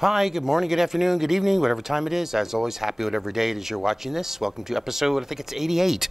Hi, good morning, good afternoon, good evening, whatever time it is. As always, happy whatever day it is you're watching this. Welcome to episode, I think it's 88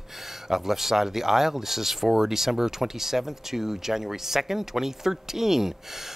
of Left Side of the Aisle. This is for December 27th to January 2nd, 2013.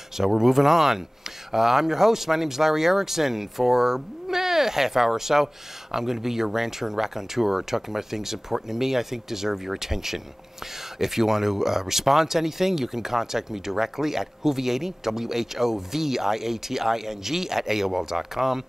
So we're moving on. Uh, I'm your host. My name is Larry Erickson. For eh, half hour or so, I'm going to be your ranter and raconteur, talking about things important to me I think deserve your attention. If you want to uh, respond to anything, you can contact me directly at Whoviating, W H O V I A T I N G, at AOL.com.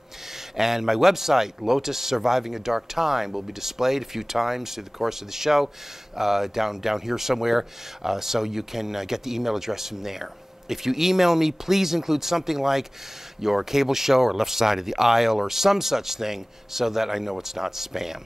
And my website, Lotus Surviving a Dark Time, will be displayed a few times through the course of the show, uh, down, down here somewhere, uh, so you can uh, get the email address from there. If you email me, please include something like your cable show or left side of the aisle or some such thing so that I know it's not spam.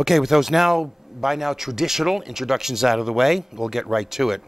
Okay, with those now, by now, traditional introductions out of the way, we'll get right to it.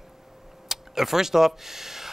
First off,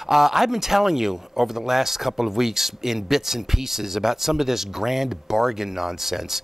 uh, I've been telling you over the last couple of weeks in bits and pieces about some of this grand bargain nonsense.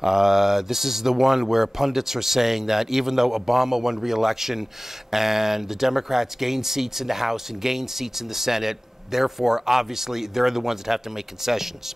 Uh, this is the one where pundits are saying that even though Obama won re election and the Democrats gained seats in the House and gained seats in the Senate, therefore, obviously, they're the ones that have to make concessions.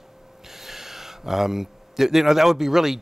Um, you know, that would be really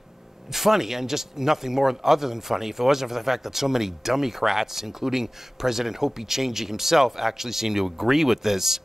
funny and just nothing more other than funny if it wasn't for the fact that so many Democrats, including President Hopi Changey himself, actually seem to agree with this.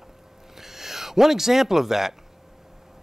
One example of that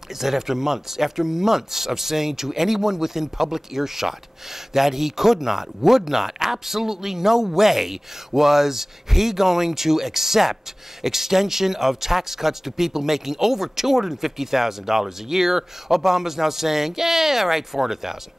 is that after months, after months of saying to anyone within public earshot that he could not, would not, absolutely no way was he going to accept extension of tax cuts to people making over $250,000 a year, Obama's now saying, yeah, all right, 400,000.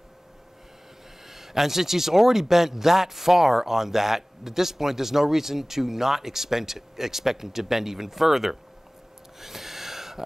And since he's already bent that far on that, at this point, there's no reason to not expect, expect him to bend even further.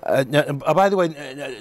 Uh, now, uh, by the way,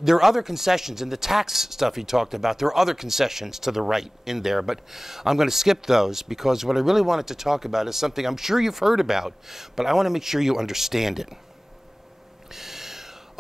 there are other concessions in the tax stuff he talked about. There are other concessions to the right in there, but I'm going to skip those because what I really wanted to talk about is something I'm sure you've heard about, but I want to make sure you understand it.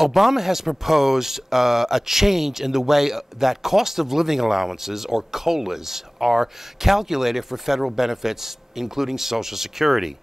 Obama has proposed uh, a change in the way that cost of living allowances, or COLAs, are calculated for federal benefits, including Social Security.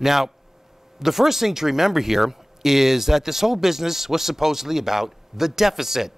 Now, the first thing to remember here is that this whole business was supposedly about the deficit.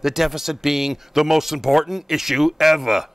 The deficit being the most important issue ever.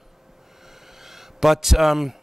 But um,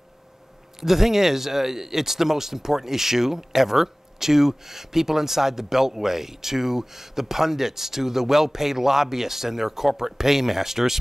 the thing is, uh, it's the most important issue ever to people inside the Beltway, to the pundits, to the well paid lobbyists and their corporate paymasters,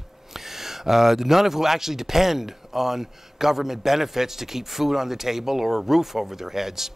uh, none of who actually depend on government benefits to keep food on the table or a roof over their heads.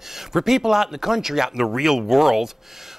For people out in the country, out in the real world,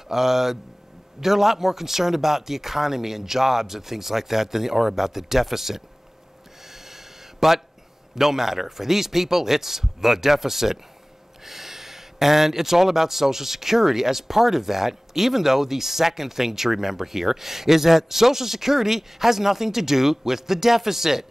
uh, they're a lot more concerned about the economy and jobs and things like that than they are about the deficit. But no matter. For these people, it's the deficit. And it's all about Social Security. As part of that, even though the second thing to remember here is that Social Security has nothing to do with the deficit.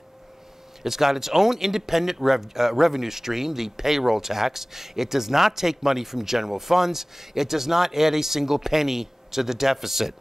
It's got its own independent rev, uh, revenue stream, the payroll tax. It does not take money from general funds. It does not add a single penny to the deficit.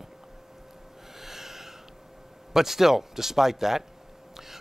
But still, despite that,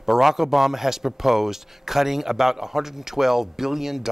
Barack Obama has proposed cutting about $112 billion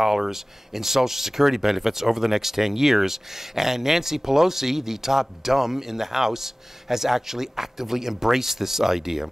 in Social Security benefits over the next 10 years. And Nancy Pelosi, the top dumb in the House, has actually actively embraced this idea.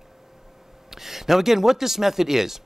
Now, again, what this method is,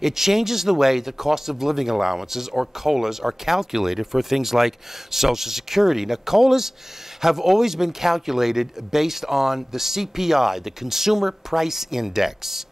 it changes the way the cost of living allowances or COLAs are calculated for things like Social Security. Now, COLAs have always been calculated based on the CPI, the Consumer Price Index.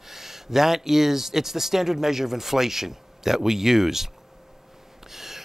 That is, it's the standard measure of inflation that we use.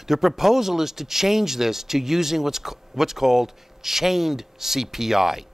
The proposal is to change this to using what's, what's called chained CPI.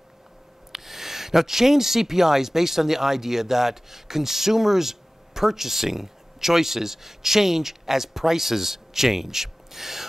Now, chained CPI is based on the idea that consumers' purchasing choices change as prices change.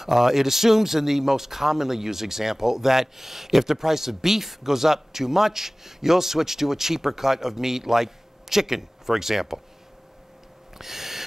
Uh, it assumes, in the most commonly used example, that if the price of beef goes up too much, you'll switch to a cheaper cut of meat like chicken, for example.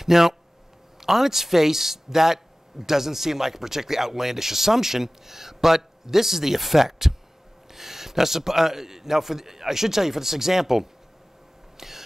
Now, on its face, that doesn't seem like a particularly outlandish assumption, but this is the effect. Now, uh, now for the, I should tell you, for this example,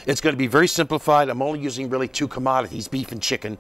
it's going to be very simplified. I'm only using really two commodities, beef and chicken,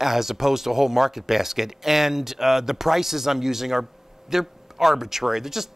as opposed to a whole market basket. And uh, the prices I'm using are they're arbitrary. They're just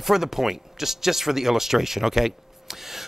for the point, just, just for the illustration, okay?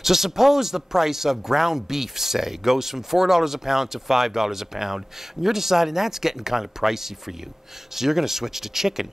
So suppose the price of ground beef, say, goes from $4 a pound to $5 a pound, and you're deciding that's getting kind of pricey for you. So you're going to switch to chicken,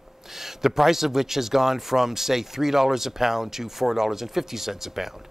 the price of which has gone from, say, $3 a pound to $4.50 a pound.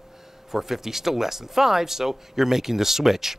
450 still less than 5, so you're making the switch.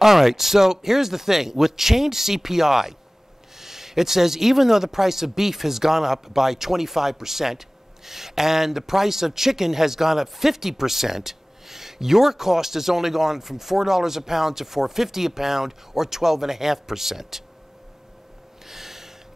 All right, so here's the thing. With chained CPI, it says even though the price of beef has gone up by 25%, and the price of chicken has gone up 50%, your cost has only gone from $4 a pound to $4.50 a pound or 12.5%.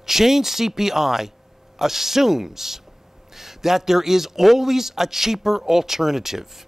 Chained CPI assumes that there is always a cheaper alternative.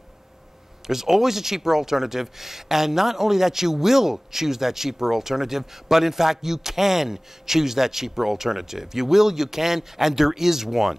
There's always a cheaper alternative. And not only that, you will choose that cheaper alternative, but in fact, you can choose that cheaper alternative. You will, you can, and there is one.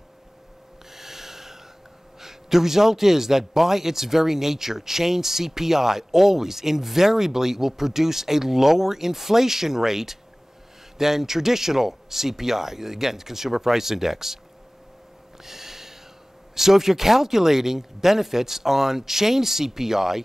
The result is that by its very nature, chain CPI always, invariably, will produce a lower inflation rate than traditional CPI, again, Consumer Price Index. So if you're calculating benefits on chain CPI,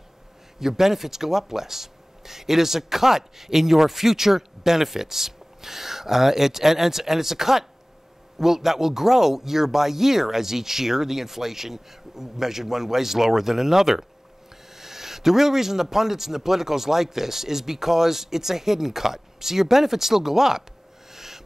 your benefits go up less. It is a cut in your future benefits. Uh, it, and, and, and it's a cut will, that will grow year by year as each year the inflation measured one way is lower than another. The real reason the pundits and the politicals like this is because it's a hidden cut. See, your benefits still go up,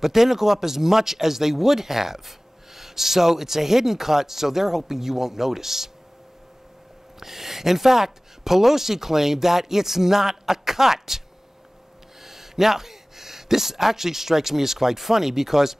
but they don't go up as much as they would have. So it's a hidden cut, so they're hoping you won't notice. In fact, Pelosi claimed that it's not a cut. Now, this actually strikes me as quite funny because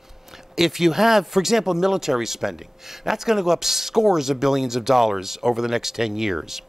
if you have, for example, military spending, that's going to go up scores of billions of dollars over the next 10 years.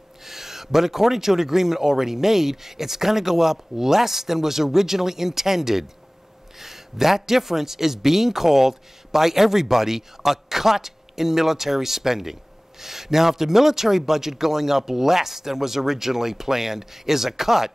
But according to an agreement already made, it's going to go up less than was originally intended. That difference is being called by everybody a cut in military spending. Now, if the military budget going up less than was originally planned is a cut,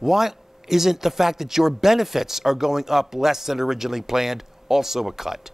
why isn't the fact that your benefits are going up less than originally planned also a cut.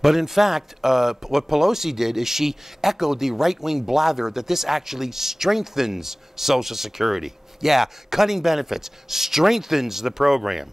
But in fact, uh, what Pelosi did is she echoed the right wing blather that this actually strengthens Social Security. Yeah, cutting benefits strengthens the program.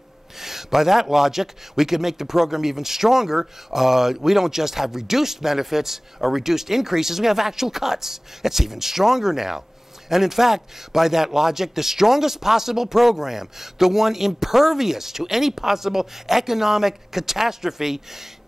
By that logic, we could make the program even stronger. Uh, we don't just have reduced benefits or reduced increases, we have actual cuts. It's even stronger now. And in fact, by that logic, the strongest possible program, the one impervious to any possible economic catastrophe,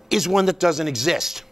is one that doesn't exist.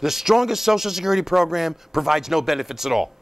The strongest Social Security program provides no benefits at all.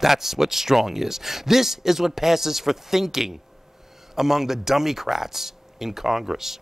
That's what strong is. This is what passes for thinking among the dummycrats in Congress.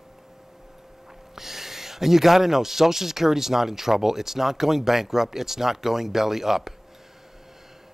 And you got to know Social Security is not in trouble. It's not going bankrupt. It's not going belly up.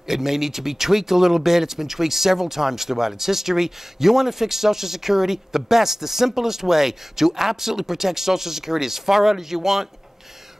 It may need to be tweaked a little bit. It's been tweaked several times throughout its history. You want to fix Social Security? The best, the simplest way to absolutely protect Social Security as far out as you want,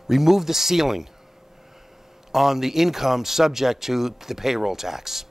remove the ceiling on the income subject to the payroll tax.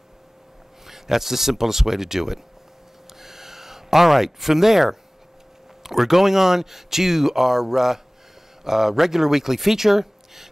That's the simplest way to do it. All right, from there, we're going on to our uh, uh, regular weekly feature,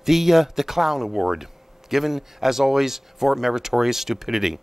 the, uh, the Clown Award given, as always, for meritorious stupidity.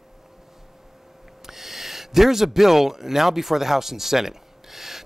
There's a bill now before the House and Senate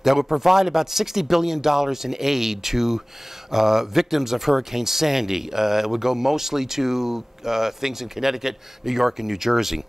that would provide about $60 billion in aid to uh, victims of Hurricane Sandy. Uh, it would go mostly to uh, things in Connecticut, New York, and New Jersey.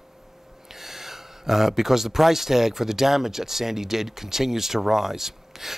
Uh, because the price tag for the damage that Sandy did continues to rise.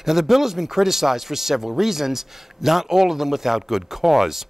Now, the bill has been criticized for several reasons, not all of them without good cause.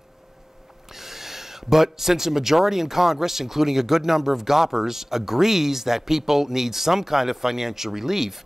But since a majority in Congress, including a good number of goppers, agrees that people need some kind of financial relief,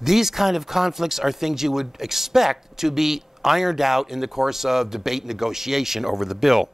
these kind of conflicts are things you would expect to be ironed out in the course of debate and negotiation over the bill.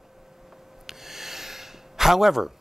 However,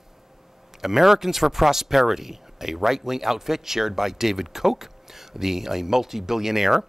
Americans for Prosperity, a right wing outfit chaired by David Koch, the, a multi billionaire,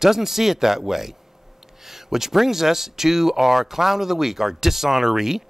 doesn't see it that way. Which brings us to our clown of the week, our dishonoree,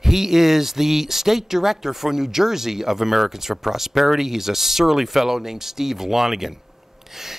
he is the state director for New Jersey of Americans for Prosperity. He's a surly fellow named Steve Lonegan.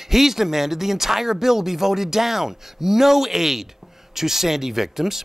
He's demanded the entire bill be voted down. No aid to Sandy victims.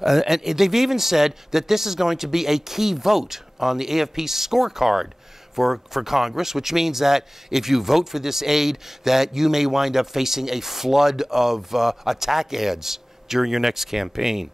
Uh, and they've even said that this is going to be a key vote on the AFP scorecard for, for Congress, which means that if you vote for this aid, that you may wind up facing a flood of uh, attack ads during your next campaign.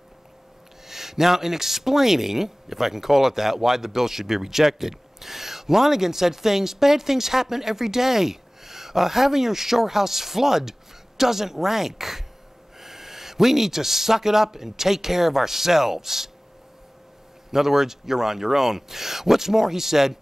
Now, in explaining, if I can call it that, why the bill should be rejected, Lonegan said things, bad things happen every day. Uh, having your shore house flood doesn't rank. We need to suck it up and take care of ourselves. In other words, you're on your own. What's more, he said,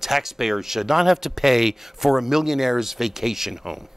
taxpayers should not have to pay for a millionaire's vacation home.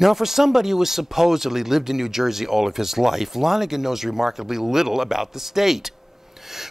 Now, for somebody who has supposedly lived in New Jersey all of his life, Lonegan knows remarkably little about the state.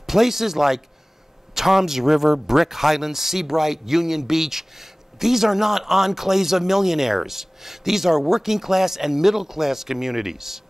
Places like Toms River, Brick Highlands, Sea Bright, Union Beach, these are not enclaves of millionaires. These are working class and middle class communities.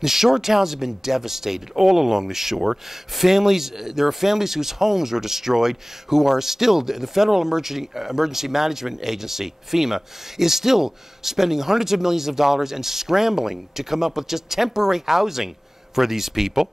The shore towns have been devastated all along the shore. Families, there are families whose homes were destroyed who are still, the Federal Emergency, Emergency Management Agency, FEMA, is still spending hundreds of millions of dollars and scrambling to come up with just temporary housing for these people.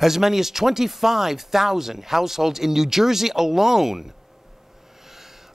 As many as 25,000 households in New Jersey alone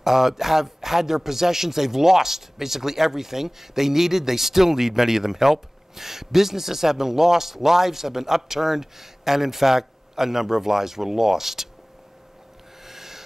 uh, have had their possessions. They've lost basically everything they needed. They still need, many of them, help. Businesses have been lost, lives have been upturned, and in fact, a number of lives were lost.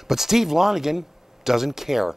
But Steve Lonegan doesn't care.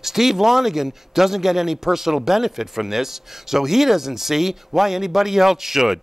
Steve Lonegan doesn't get any personal benefit from this, so he doesn't see why anybody else should.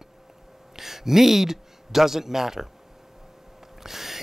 Need doesn't matter.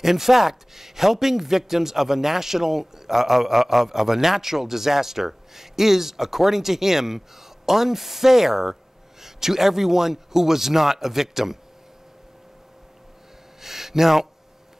In fact, helping victims of a national uh, uh, of, of a natural disaster is, according to him, unfair to everyone who was not a victim. Now,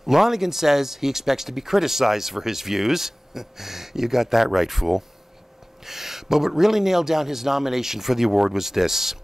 Lonegan says he expects to be criticized for his views. you got that right, fool. But what really nailed down his nomination for the award was this.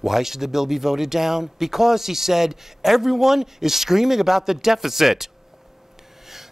Why should the bill be voted down? Because, he said, everyone is screaming about the deficit.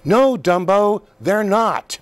No, Dumbo, they're not.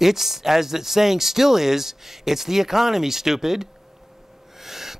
It's, as the saying still is, it's the economy, stupid.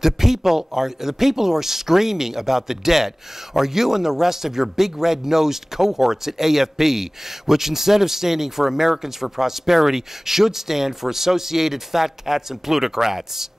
The people are the people who are screaming about the debt are you and the rest of your big red-nosed cohorts at AFP, which instead of standing for Americans for Prosperity, should stand for Associated Fat Cats and Plutocrats.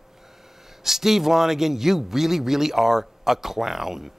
Steve Lonegan, you really, really are a clown.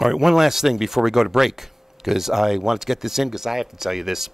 All right, one last thing before we go to break, because I wanted to get this in because I have to tell you this.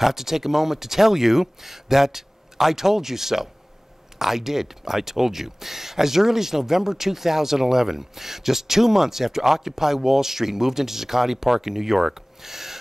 I have to take a moment to tell you that I told you so. I did. I told you. As early as November 2011, just two months after Occupy Wall Street moved into Zuccotti Park in New York,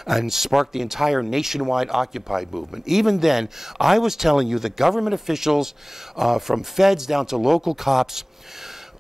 and sparked the entire nationwide Occupy movement. Even then, I was telling you that government officials, uh, from feds down to local cops,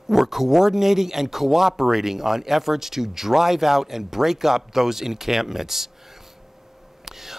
were coordinating and cooperating on efforts to drive out and break up those encampments.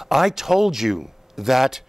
I told you that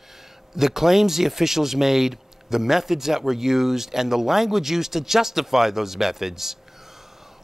the claims the officials made, the methods that were used, and the language used to justify those methods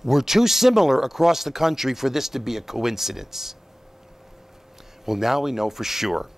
were too similar across the country for this to be a coincidence. Well, now we know for sure.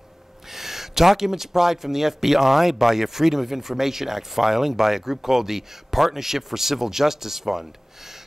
Documents pried from the FBI by a Freedom of Information Act filing by a group called the Partnership for Civil Justice Fund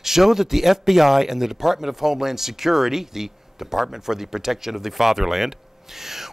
show that the FBI and the Department of Homeland Security, the Department for the Protection of the Fatherland,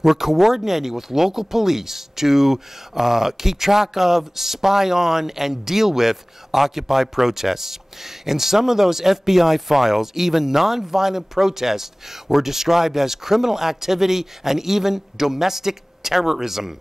we're coordinating with local police to uh, keep track of, spy on, and deal with Occupy protests. In some of those FBI files, even nonviolent protests were described as criminal activity and even domestic terrorism.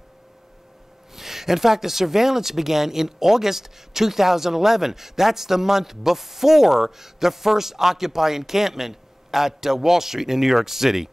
In fact, the surveillance began in August 2011. That's the month before the first Occupy encampment at uh, Wall Street in New York City.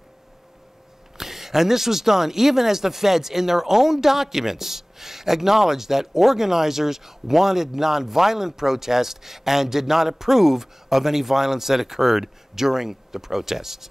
And this was done even as the feds, in their own documents, acknowledged that organizers wanted nonviolent protest and did not approve of any violence that occurred during the protests.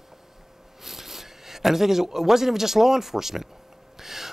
And the thing is, it wasn't even just law enforcement.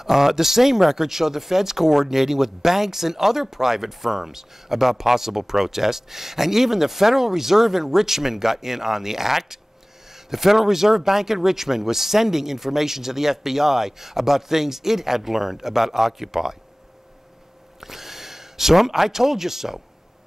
Uh, the same record showed the feds coordinating with banks and other private firms about possible protest, and even the Federal Reserve in Richmond got in on the act The Federal Reserve Bank in Richmond was sending information to the FBI about things it had learned about Occupy. So I'm, I told you so.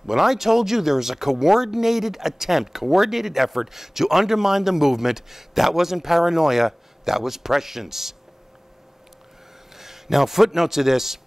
When I told you there was a coordinated attempt, coordinated effort to undermine the movement, that wasn't paranoia, that was prescience. Now, footnote to this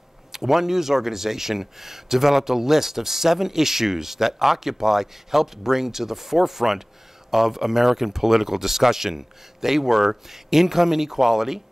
one news organization developed a list of seven issues that Occupy helped bring to the forefront of American political discussion. They were income inequality,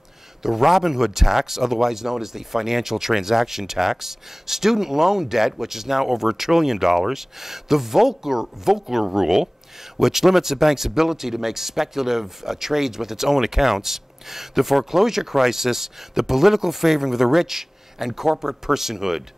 the Robin Hood tax, otherwise known as the financial transaction tax, student loan debt, which is now over a trillion dollars, the Volcker, Volcker rule, which limits a bank's ability to make speculative uh, trades with its own accounts, the foreclosure crisis, the political favoring of the rich, and corporate personhood.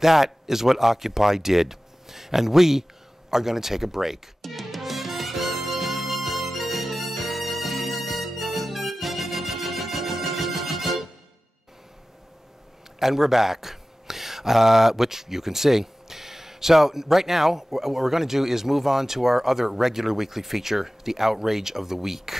That is what Occupy did. And we are going to take a break. And we're back, uh, which you can see. So, right now, what we're going to do is move on to our other regular weekly feature, The Outrage of the Week.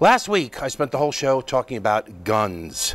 Last week, I spent the whole show talking about guns.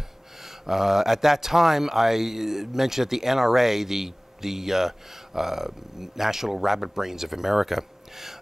Uh, at that time, I mentioned that the NRA, the, the uh, uh, National Rabbit Brains of America,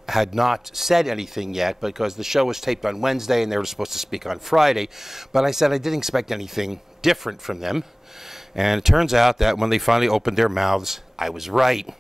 had not said anything yet because the show was taped on Wednesday and they were supposed to speak on Friday. But I said I didn't expect anything different from them. And it turns out that when they finally opened their mouths, I was right.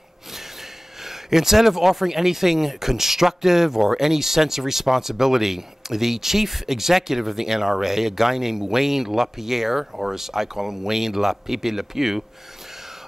Instead of offering anything constructive or any sense of responsibility, the chief executive of the NRA, a guy named Wayne LaPierre, or as I call him, Wayne La Pipi Le Pew,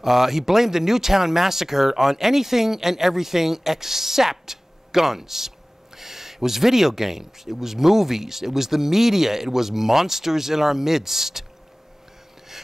uh, he blamed the Newtown massacre on anything and everything except guns. It was video games, it was movies, it was the media, it was monsters in our midst.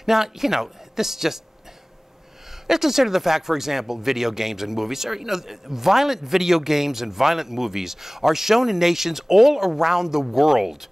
Now, you know, this just Let's consider the fact, for example, video games and movies. Or, you know, violent video games and violent movies are shown in nations all around the world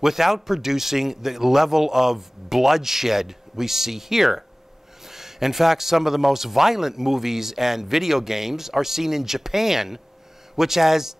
without producing the level of bloodshed we see here. In fact, some of the most violent movies and video games are seen in Japan, which has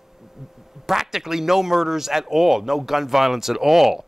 practically no murders at all, no gun violence at all.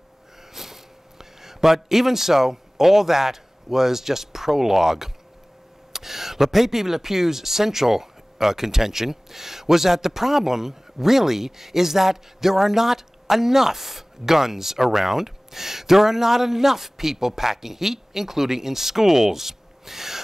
But even so, all that was just prologue. LePape Le Pew's central uh, contention was that the problem really is that there are not enough guns around. There are not enough people packing heat, including in schools.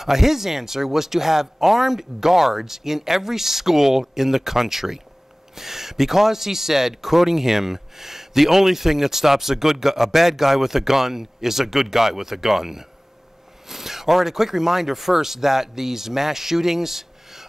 Uh, his answer was to have armed guards in every school in the country. Because he said, quoting him, the only thing that stops a good a bad guy with a gun is a good guy with a gun. All right, a quick reminder first that these mass shootings,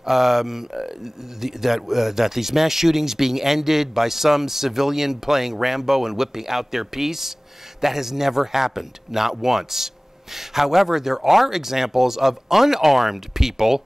um, the, that uh, that these mass shootings being ended by some civilian playing Rambo and whipping out their piece, that has never happened, not once. However, there are examples of unarmed people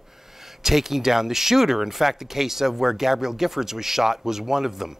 taking down the shooter. In fact, the case of where Gabrielle Giffords was shot was one of them.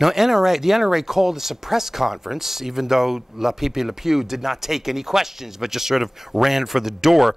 Now, NRA, the NRA called this a press conference, even though La Pipi Le Pew did not take any questions, but just sort of ran for the door.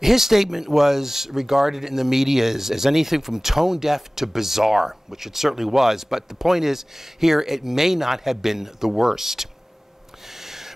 His statement was regarded in the media as, as anything from tone deaf to bizarre, which it certainly was. But the point is, here, it may not have been the worst.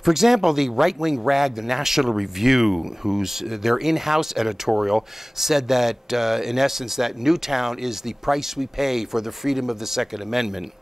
For example, the right wing rag, the National Review, whose their in house editorial said that, uh, in essence, that Newtown is the price we pay for the freedom of the Second Amendment.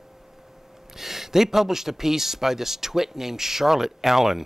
They published a piece by this twit named Charlotte Allen.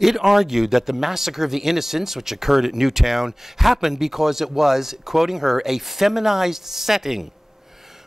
It argued that the massacre of the innocents, which occurred at Newtown, happened because it was, quoting her, a feminized setting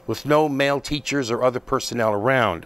with no male teachers or other personnel around.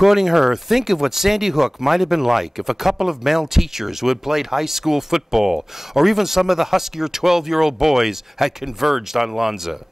Quoting her, think of what Sandy Hook might have been like if a couple of male teachers who had played high school football, or even some of the huskier 12 year old boys, had converged on Lanza.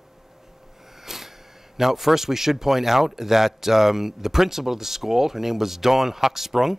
Now, first, we should point out that um, the principal of the school, her name was Dawn Hochsprung,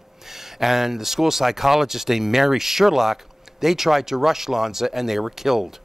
and the school psychologist named Mary Sherlock, they tried to rush Lanza and they were killed.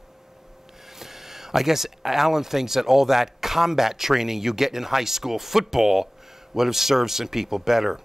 I guess Allen thinks that all that combat training you get in high school football would have served some people better.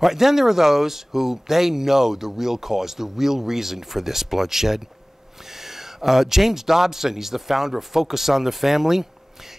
All right, then there are those who they know the real cause, the real reason for this bloodshed. Uh, James Dobson, he's the founder of Focus on the Family.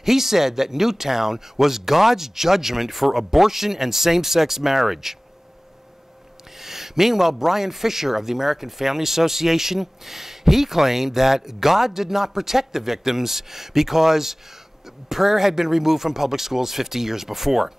He said that Newtown was God's judgment for abortion and same sex marriage. Meanwhile, Bryan Fischer of the American Family Association, he claimed that God did not protect the victims because prayer had been removed from public schools 50 years before.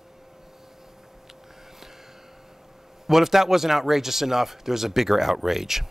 Well, if that wasn't outrageous enough, there's a bigger outrage,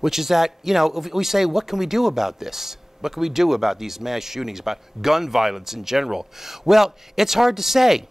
which is that, you know, we say, what can we do about this? What can we do about these mass shootings, about gun violence in general? Well, it's hard to say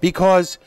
because,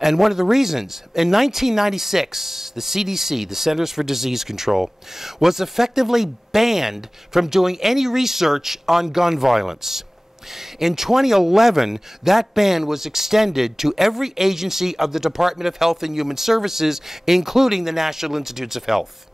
and one of the reasons, in 1996, the CDC, the Centers for Disease Control, was effectively banned from doing any research on gun violence. In 2011, that ban was extended to every agency of the Department of Health and Human Services, including the National Institutes of Health.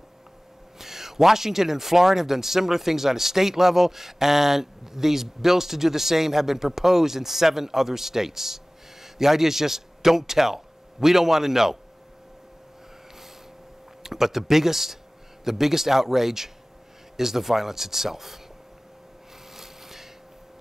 Washington and Florida have done similar things on a state level, and these bills to do the same have been proposed in seven other states. The idea is just don't tell. We don't want to know. But the biggest, the biggest outrage is the violence itself.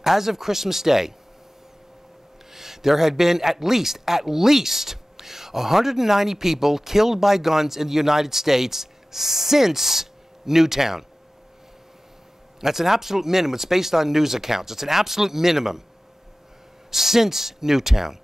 As of Christmas Day, there had been at least, at least 190 people killed by guns in the United States since Newtown. That's an absolute minimum. It's based on news accounts. It's an absolute minimum since Newtown.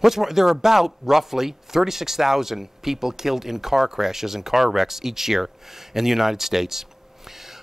What's more, there are about roughly 36,000 people killed in car crashes and car wrecks each year in the United States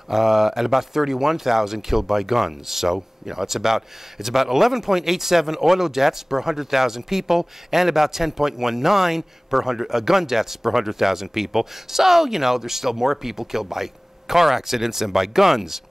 uh, and about 31,000 killed by guns. So, you know, it's about it's about 11.87 auto deaths per 100,000 people and about 10.19 per hundred uh, gun deaths per 100,000 people. So, you know, there's still more people killed by car accidents than by guns.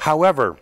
However,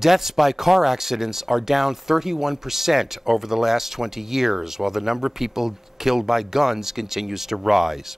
Deaths by car accidents are down 31% over the last 20 years, while the number of people killed by guns continues to rise.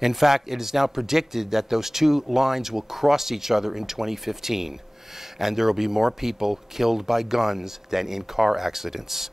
In fact, it is now predicted that those two lines will cross each other in 2015, and there will be more people killed by guns than in car accidents.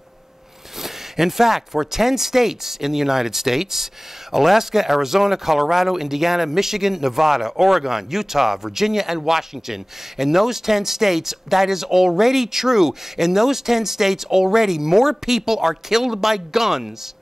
In fact, for 10 states in the United States Alaska, Arizona, Colorado, Indiana, Michigan, Nevada, Oregon, Utah, Virginia, and Washington in those 10 states, that is already true. In those 10 states, already more people are killed by guns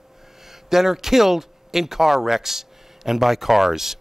than are killed in car wrecks and by cars.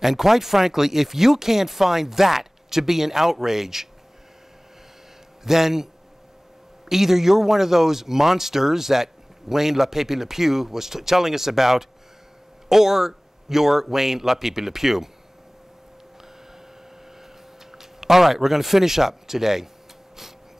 And quite frankly, if you can't find that to be an outrage, then either you're one of those monsters that Wayne LaPepe Le Pew was t- telling us about, or you're Wayne LaPepe Le Pew. All right, we're going to finish up today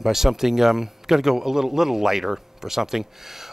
by something. Um, going to go a little little lighter for something.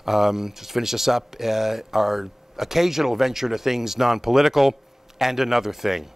Um, just finish this up. Uh, our occasional venture to things non political, and another thing.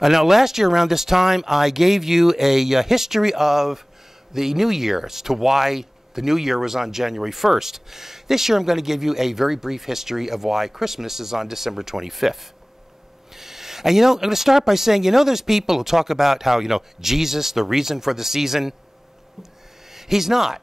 Uh, now, last year around this time, I gave you a, uh, history of the New Year as to why the New Year was on January 1st. This year, I'm going to give you a very brief history of why Christmas is on December 25th. And you know, I'm going to start by saying, you know, there's people who talk about how, you know, Jesus, the reason for the season. He's not.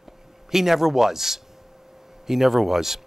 He never was. He never was.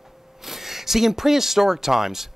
See, in prehistoric times,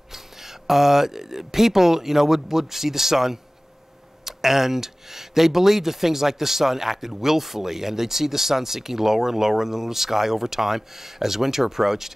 uh, people, you know, would, would see the sun and they believed that things like the sun acted willfully, and they'd see the sun sinking lower and lower in the sky over time as winter approached,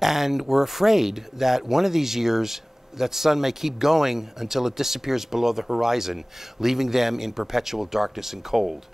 and were afraid that one of these years that sun may keep going until it disappears below the horizon, leaving them in perpetual darkness and cold.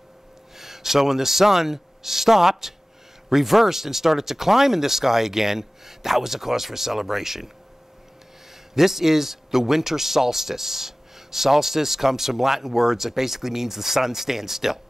So when the sun stopped, reversed, and started to climb in the sky again, that was a cause for celebration. This is the winter solstice. Solstice comes from Latin words that basically means the sun stands still.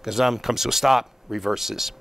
Because um comes to a stop, reverses.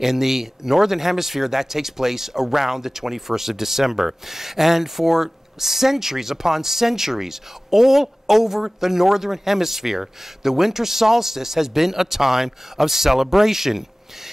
In the northern hemisphere, that takes place around the 21st of December. And for centuries upon centuries, all over the northern hemisphere, the winter solstice has been a time of celebration.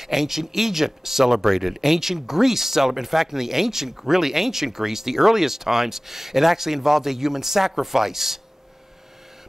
Ancient Egypt celebrated. Ancient Greece celebrated. In fact, in the ancient, really ancient Greece, the earliest times, it actually involved a human sacrifice.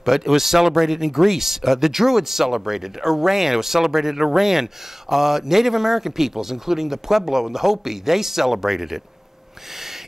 But it was celebrated in Greece. Uh, the Druids celebrated. Iran, it was celebrated in Iran. Uh, Native American peoples, including the Pueblo and the Hopi, they celebrated it.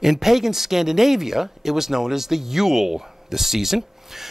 In pagan Scandinavia, it was known as the Yule this season.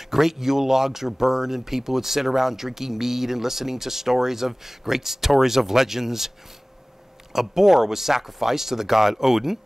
Great Yule logs were burned, and people would sit around drinking mead and listening to stories of great stories of legends. A boar was sacrificed to the god Odin,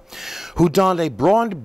who donned a broad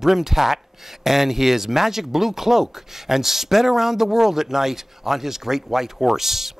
brimmed hat and his magic blue cloak and sped around the world at night on his great white horse.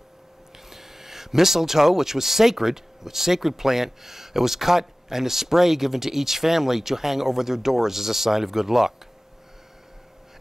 Mistletoe, which was sacred, was sacred plant, it was cut and a spray given to each family to hang over their doors as a sign of good luck.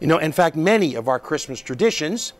You know, in fact, many of our Christmas traditions,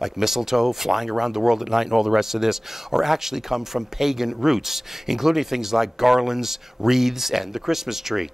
like mistletoe, flying around the world at night, and all the rest of this, are actually come from pagan roots, including things like garlands, wreaths, and the Christmas tree.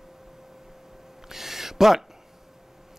But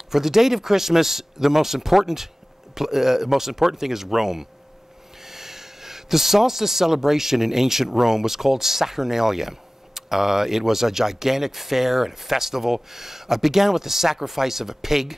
for the date of Christmas, the most important, uh, most important thing is Rome. The solstice celebration in ancient Rome was called Saturnalia. Uh, it was a gigantic fair and a festival. It began with the sacrifice of a pig.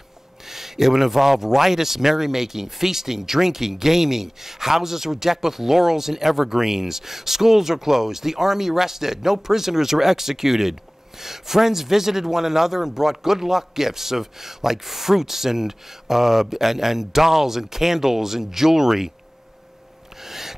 It would involve riotous merrymaking, feasting, drinking, gaming. Houses were decked with laurels and evergreens. Schools were closed. The army rested. No prisoners were executed. Friends visited one another and brought good luck gifts of like fruits and, uh, and, and dolls and candles and jewelry.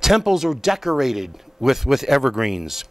Temples were decorated with, with evergreens.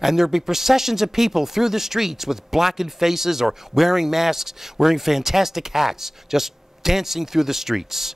And there'd be processions of people through the streets with blackened faces or wearing masks, wearing fantastic hats, just dancing through the streets.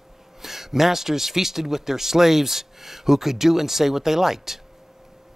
Masters feasted with their slaves who could do and say what they liked,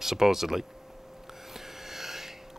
supposedly.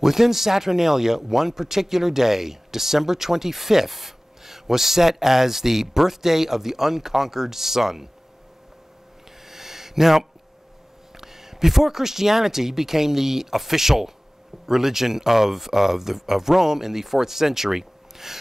Within Saturnalia, one particular day, December 25th, was set as the birthday of the unconquered sun. Now, before Christianity became the official religion of, of, the, of Rome in the fourth century,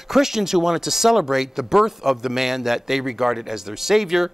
Christians who wanted to celebrate the birth of the man that they regarded as their savior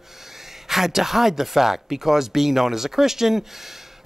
had to hide the fact because being known as a Christian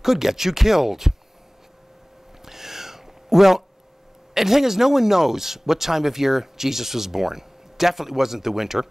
could get you killed. Well, the thing is, no one knows what time of year Jesus was born. Definitely wasn't the winter.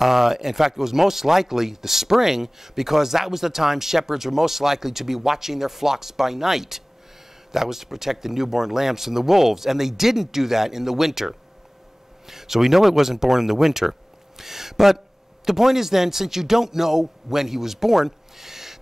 Uh, in fact, it was most likely the spring because that was the time shepherds were most likely to be watching their flocks by night. That was to protect the newborn lambs from the wolves, and they didn't do that in the winter. So we know it wasn't born in the winter. But the point is then, since you don't know when he was born,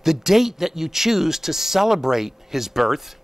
the date that you choose to celebrate his birth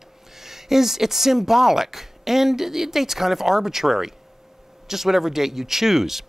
is it's symbolic and it's kind of arbitrary. Just whatever date you choose.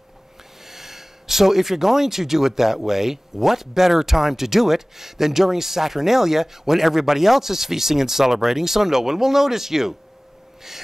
So if you're going to do it that way, what better time to do it than during Saturnalia when everybody else is feasting and celebrating so no one will notice you?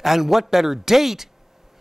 And what better date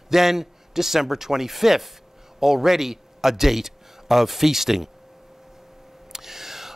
than December 25th, already a date of feasting?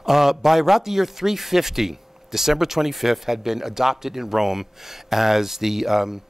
Uh, by about the year 350, December 25th had been adopted in Rome as the um,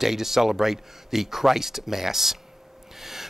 day to celebrate the Christ Mass.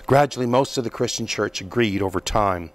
Gradually, most of the Christian church agreed over time,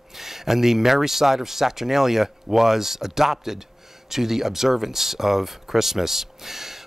and the merry side of Saturnalia was adopted to the observance of Christmas.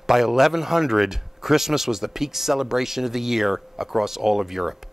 By 1100, Christmas was the peak celebration of the year across all of Europe.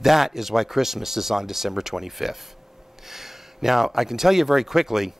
That is why Christmas is on December 25th. Now, I can tell you very quickly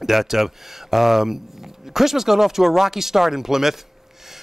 that uh, um, Christmas got off to a rocky start in Plymouth.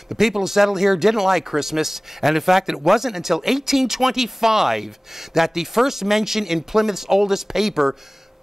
The people who settled here didn't like Christmas, and in fact, it wasn't until 1825 that the first mention in Plymouth's oldest paper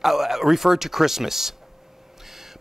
uh, referred to Christmas.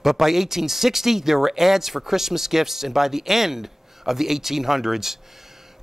But by 1860, there were ads for Christmas gifts, and by the end of the 1800s,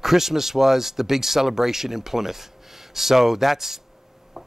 Christmas was the big celebration in Plymouth. So that's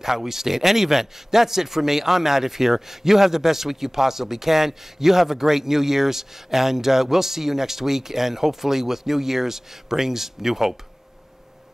how we stay at Any event, that's it for me. I'm out of here. You have the best week you possibly can. You have a great New Year's, and uh, we'll see you next week. And hopefully, with New Year's brings new hope.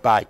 Bye.